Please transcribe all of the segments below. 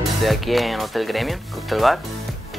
Estoy aquí en Hotel Gremium, Cocktail Bar.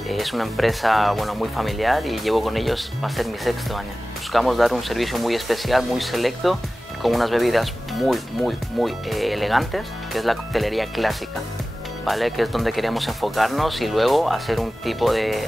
Es una empresa bueno, muy familiar y llevo con ellos, va a ser mi sexto año. Buscamos dar un servicio muy especial, muy selecto, con unas bebidas muy, muy, muy eh, elegantes, que es la coctelería clásica, ¿vale? que es donde queremos enfocarnos y luego hacer un tipo de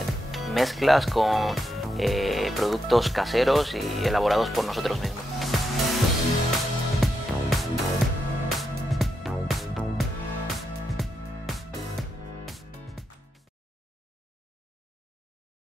mezclas con eh, productos caseros y elaborados por nosotros mismos.